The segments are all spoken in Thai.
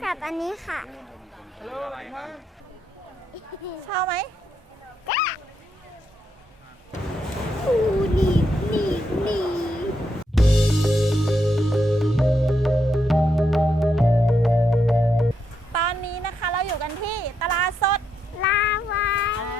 กับอันนี้ค่ะชอบไหมอูนี่นี่นี่ตอนนี้นะคะเราอยู่กันที่ตลาดสดลาวา อ่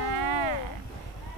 า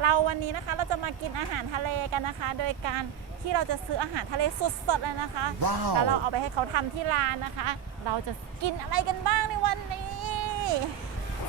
เราวันนี้นะคะเราจะมากินอาหารทะเลกันนะคะ โดยการ ที่เราจะซื้ออาหารทะเลสดๆเลยนะคะแล้วเราเอาไปให้เขาทำที่ร้านนะคะ เราจะกินอะไรกันบ้างในวันนี้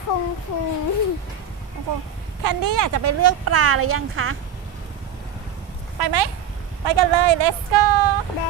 ฟุงฟุงโอ้โหแคนดี้อยากจะไปเลือกปลาหรือยังคะ ไปไหม ไปกันเลย let's go เด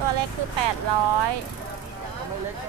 ตัวเล็กคือ 800ถ้าไม่เล็กก็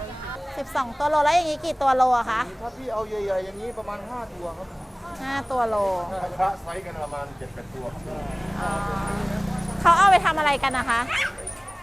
12 ตัวโลแล้วอย่างนี้กี่ตัวโลอะคะถ้าพี่เอาใหญ่ๆอย่างนี้ประมาณ 5 ตัวครับ5ตัวโลพระไซส์กันประมาณเจ็ดแปดตัวอ๋อเขาเอาไปทำอะไรกันนะคะ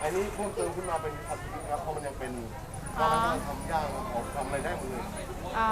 อันนี้เพิ่มเติมขึ้นมาเป็นผัดพริกครับเพราะมันยังเป็นอ๋อทำย่างของทำอะไรได้หมดเลยอ๋อ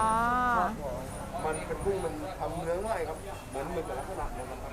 มันเป็นกุ้งมันทำเนื้อง่ายครับ เหมือนเหมือนกับลักษณะเดียวกันครับ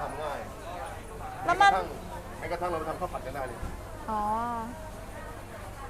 ทำง่ายแล้วมัน แม้กระทั่งเราไปทำข้าวผัดกันได้เลย อ๋อ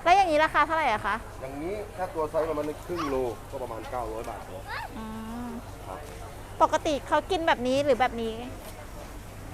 แล้วอย่างนี้ราคาเท่าไหร่อะคะ อย่างนี้ถ้าตัวไซส์ประมาณครึ่งโลก็ประมาณ 900 บาทครับอืมปกติเขากินแบบนี้หรือแบบนี้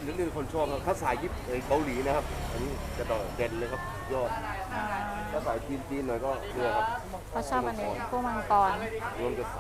หรือคือคนชอบครับถ้าสายญี่ปุ่นเกาหลีนะครับ อันนี้จะโดดเด่นเลยครับยอด ถ้าสายจีนจีนๆหน่อยก็เนี่ยครับเขาชอบอันนี้พวกมังกร รวมจะใส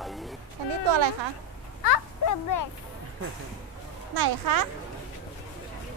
อันนี้ตัวอะไรคะ อ๊อฟเบเบกไหนคะ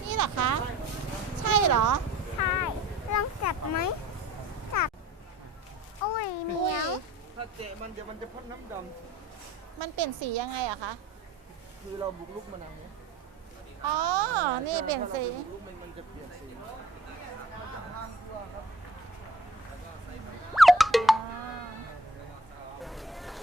นี่เหรอคะ ใช่เหรอใช่ ลองจับไหมจับ โอ้ยเหนียว ถ้าเตะมันจะมันจะพ่นน้ำดมันเปลี่ยนสียังไงอะคะำคือเราบุกลุกมันเอาเนี่ยอ๋อ นี่เปลี่ยนสีบุกลุกมันมันจะเปลี่ยนสี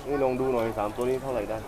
นี่ลองดูหน่อยสามตัวนี้เท่าไหร่ได้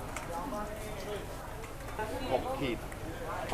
หกขีด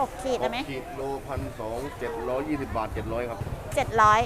หกขีดได้ไหมขีดโลพันสองเจ็ดร้อยยี่สิบบาทเจ็ดร้อยครับ เจ็ดร้อย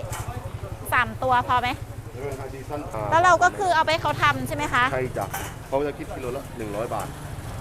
สามตัวพอไหมนี่เป็นค่าซีซั่นแล้วเราก็คือเอาไปให้เขาทำใช่ไหมคะ ใช่จ้ะเขาจะคิดกิโลละหนึ่งร้อยบาท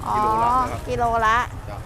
อ๋อ กิโลละนะครับ กิโลละ จ้ะ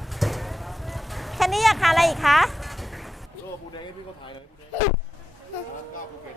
แค่นี้อยากทานอะไรอีกคะ โลปูแดงให้พี่เขาถ่ายหน่อยปูแดงร้านเก้าภูเก็ต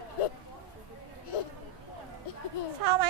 ชอบไหม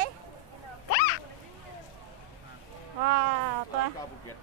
ว้าวตัวเก้าภูเก็ต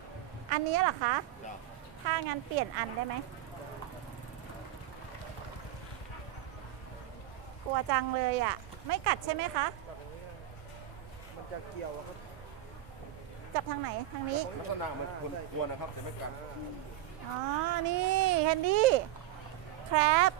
อันนี้เหรอคะ จ้ะถ้างั้นเปลี่ยนอันได้ไหม ลัวจังเลยอะ ไม่กัดใช่ไหมคะมันจะเกี่ยวอะครับจับทางไหนทางนี้ ลักษณะมันควรควรนะครับแต่ไม่กัดอ๋อ นี่แคนดี้แครบ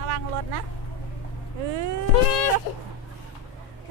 ระวังรถนะอื้อ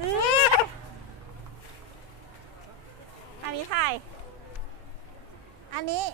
อื้ออันนี้ถ่าย อันนี้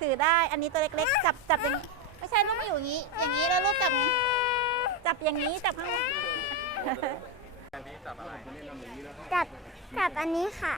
ถือได้ อันนี้ตัวเล็กๆ จับจับอย่างนี้ ไม่ใช่ลูกมาอยู่อย่างนี้ อย่างนี้แล้วลูกจับจับอย่างนี้จับข้างบนจับจับอันนี้ค่ะ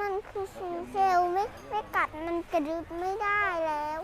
มันคือฟูเซลไม่ไม่กัดมันกระดึบไม่ได้แล้ว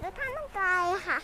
แล้วถ้ามันไกลค่ะ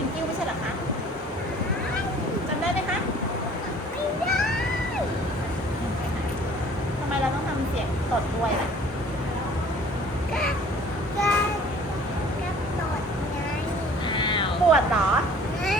แต่งกิ้วไม่ใช่หรอคะจำได้ไหมคะไม่ได้ทำไมเราต้องทำเสียงตดด้วยล่ะก็ก็ก็ตดไงปวดเหรอไม่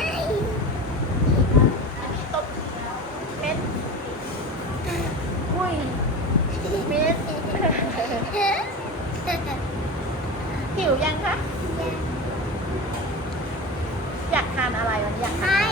อันนี้ตเม็ดอุ้ยเม็ดหิวยังคะยัง ทานอะไรวันนี้อยากทานไม่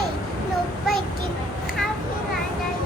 หนูไปกินข้าวที่ร้านได้เย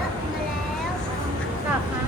อะมาแล้วเหรอคะ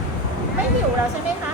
ไม่หิวแล้วใช่ไหมคะ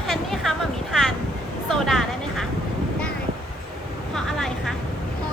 แคนนี่คะมามีทานโซดาได้ไหมคะ ได้เพราะอะไรคะพอ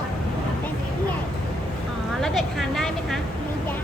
เป็นผู้ใหญ่อ๋อแล้วเด็กทานได้ไหมคะไม่ได้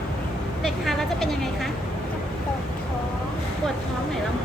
เด็กทานแล้วจะเป็นยังไงคะ ตดท้อง ปวดท้องไหนลอง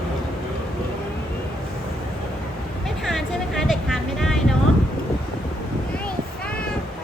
ไม่ทานใช่ไหมคะ เด็กทานไม่ได้เนาะ ไม่ทราบไป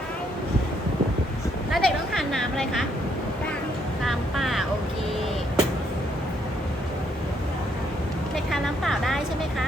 แล้วเด็กต้องทานน้ำอะไรคะ ตาม น้ำเปล่าโอเค เด็กทานน้ำเปล่าได้ใช่ไหมคะ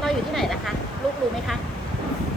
เราอยู่ที่ไหนนะคะ ลูกรู้ไหมคะ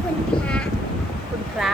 คุณพระ คุณพระ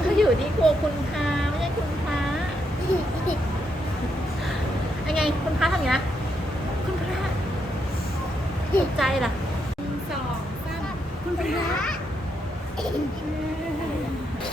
เราอยู่ที่ครัวคุณพระไม่ใช่คุณพระยังไง คุณ พระทำอย่างนี้นะคุณพระถูกใจล่ะหนึ่งสองสามคุณพระ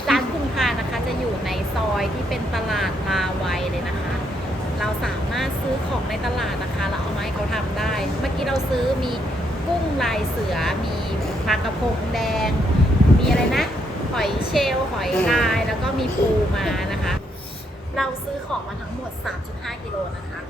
ร้านคุณพานะคะจะอยู่ในซอยที่เป็นตลาดมาไวเลยนะคะ เราสามารถซื้อของในตลาดนะคะแล้วเอามาให้เขาทำได้ เมื่อกี้เราซื้อมีกุ้งลายเสือ มีปลากระพงแดง มีอะไรนะ หอยเชลล์หอยลาย แล้วก็มีปูมานะคะ เราซื้อของมาทั้งหมด 3.5 กิโลนะคะ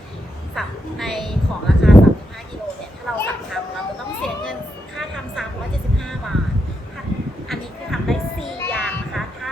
สับในของราคา 3.5 กิโลเนี่ย ถ้าเราสั่งทำเราจะต้องเสียเงินค่าทำ375 บาทถ้าอันนี้คือทำได้ 4 อย่างนะคะ ถ้า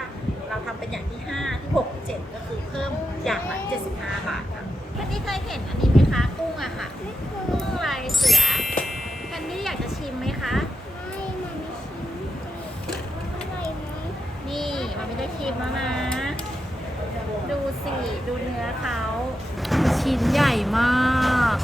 เราทำเป็นอย่างที่ 5 ที่6 7ก็คือเพิ่มอย่างละ 75 บาทค่ะแคนดี้เคยเห็นอันนี้ไหมคะ กุ้งอะค่ะ กุ้งลายเสือแคนดี้อยากจะชิมไหมคะไม่มันไม่ชิมอร่อยไหมนี่มันไม่ได้ครีมแล้วนะ ดูสิ ดูเนื้อเขา ชิ้นใหญ่มาก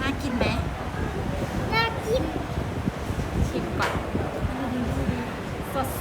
น่ากินไหม น่ากิน ชิมก่อน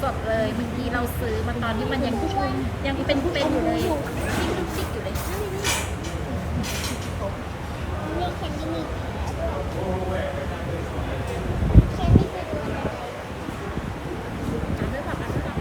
สดๆเลยเมื่อกี้เราซื้อมาตอนที่มันยังชุ่ม ยังเป็นเป็นอยู่เลยชิกชิกอยู่เลย นี่แคนดี้มีแคนดี้ไปดูอะไร อะด้วยผักอะด้วยผัก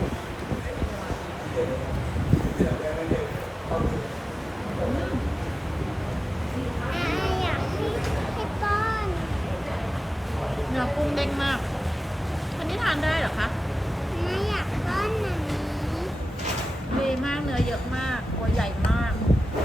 อ่าอยากให้ให้ป้อน เนื้อกุ้งเด้งมากอันนี้ทานได้เหรอคะ ไม่อยากป้อนหนังนี้ ดีมากเนื้อเยอะมากตัวใหญ่มากอื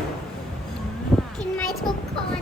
ม กินไหมทุกคน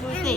ดูสิ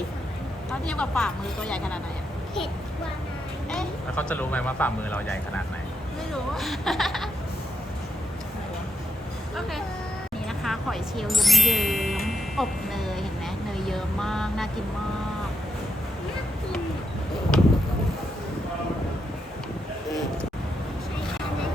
ถ้าเทียบกับฝ่ามือตัวใหญ่ขนาดไหนอะเผ็ดกว่าไหนเอ๊ะ แล้วเขาจะรู้ไหมว่าฝ่ามือเราใหญ่ขนาดไหน ไม่รู้ โอเค นี่นะคะหอยเชลล์เยิ้มๆอบเนยเห็นไหมเนยเยอะมาก น่ากินมาก น่ากินใช้อันนั้น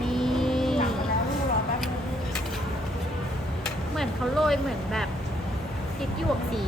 นี่ เหมือนเขาโรยเหมือนแบบพริกหยวกสี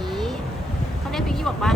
เขาเรียกพริกหยวกปะ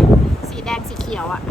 สีแดงสีเขียวอะ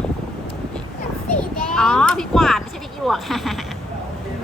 สีแดงอ๋อพริกหวานไม่ใช่พริกหยวก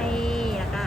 นี่แล้วก็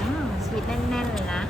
อืมชีสแน่นๆเลยนะ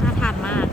น่าทานมาก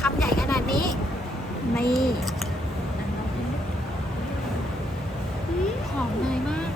คำใหญ่ขนาดนี้ นี่หอมเนยมาก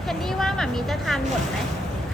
แคนดี้ว่าหมามีจะทานหมดไหม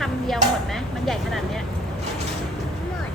คำเดียวหมดไหมมันใหญ่ขนาดเนี้ย หมด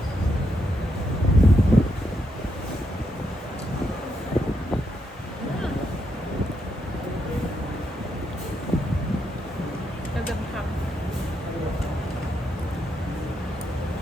เต็มๆคำ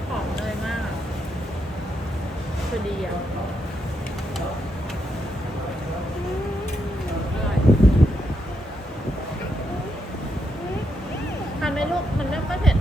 หอมเลยมากคือดีอะอร่อยทานไหมลูก มันไม่ค่อยเผ็ด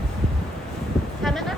ทานไหมคะ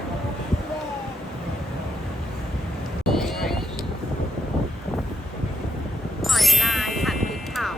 หอยลายผัดพริกเผา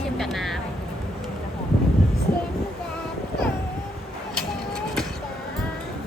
ชิมกับน้ำ เชฟแบบ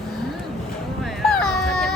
อืมอร่อยอะ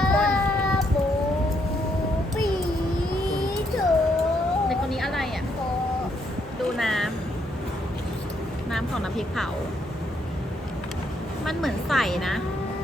นะ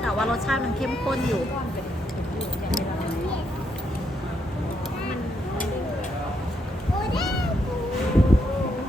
แต่ว่ารสชาติมันเข้มข้นอยู่ โอ้เด้กู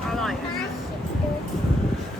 อร่อย มาสิดู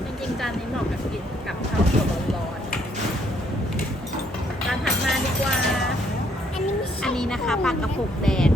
จริงๆจานนี้เหมาะกับกินกับข้าวสวยร้อนๆจานถัดมาดีกว่า อันนี้ไม่ใช่อันนี้นะคะปลากระปุกแดง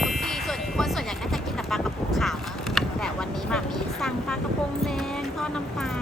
ทุกทีส่วนคนส่วนใหญ่ก็จะกินแต่ปลากระปุกขาวนะแต่วันนี้มามีสั่งปลากระพงแดงทอดน้ำปลา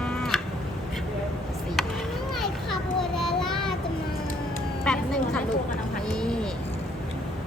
สีเมื่อไหร่คาโบนาร่าจะมาแบบหนึ่งค่ะลูกนี่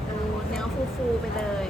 ดูเนื้อฟูๆไปเลย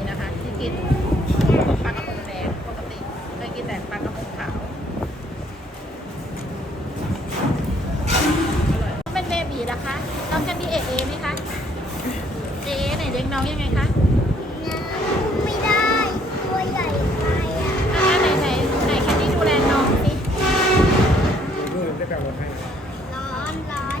ร้อนร้อน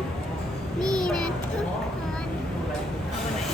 นี่นะทุกคน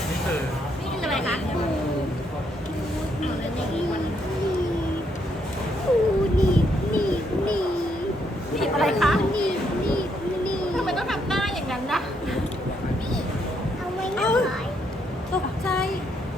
นี่คือนี่คืออะไรคะปูปูหนีบหนีบปูหนีบหนีบหนีบ หนีบอะไรคะ หนีบหนีบหนีบ ทำไมต้องทำหน้าอย่างนั้นนะ เอาไว้หน่อย ตกใจ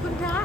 คุณพระ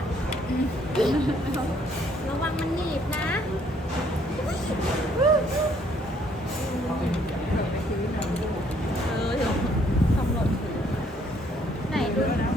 ระวังมันหนีบนะ เออเดี๋ยวทำหล่นไหนดูนะ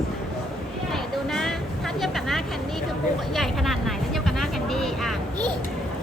ไหนดูหน้า ถ้าเทียบกับหน้าแคนดี้คือปูใหญ่ขนาดไหนถ้าเทียบกับหน้าแคนดี้อะ อี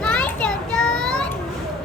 ร้อยเดี๋ยวเดิน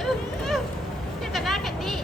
อื้ออื้อเทียบกับหน้าแคนดี้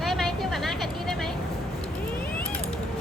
ได้ไหมเทียบกับหน้าแคนดี้ได้ไหม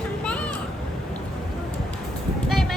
ทำแม่ ได้ไหม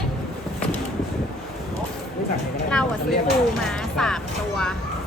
รู้จักไหมก็ได้ เราอะซื้อปูมาสามตัว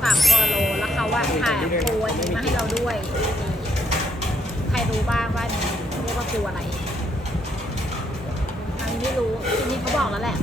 สามตัวโลแล้วเขาว่าถ่ายปูอันนี้มาให้เราด้วยนี่ใครรู้บ้างว่านี่เรียกว่าปูอะไรอันนี้ไม่รู้ทีนี้เขาบอกแล้วแหละ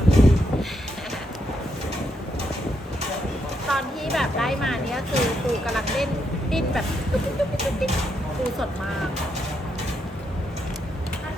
ตอนที่แบบได้มาเนี่ยคือปูกำลังเล่นดิ้นแบบตุ๊กติ๊กตุ๊กติ๊กตุ๊กติ๊กปูสดมาก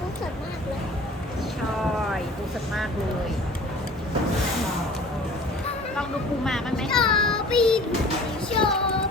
รู้สดมากเลยใช่ปูสดมากเลย ลองดูปูมาบ้างไหมโชบีโช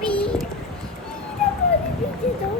บีจะดู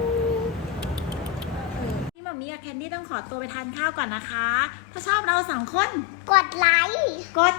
พี่หมามีกับแคนดี้ต้องขอตัวไปทานข้าวก่อนนะคะ ถ้าชอบเราสองคน กดไลค์ กด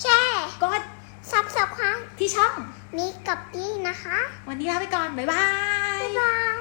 แชร์ กดซับสไครต์ที่ช่อง มีกับพี่นะคะ วันนี้ลาไปก่อน บ๊ายบาย บ๊ายบาย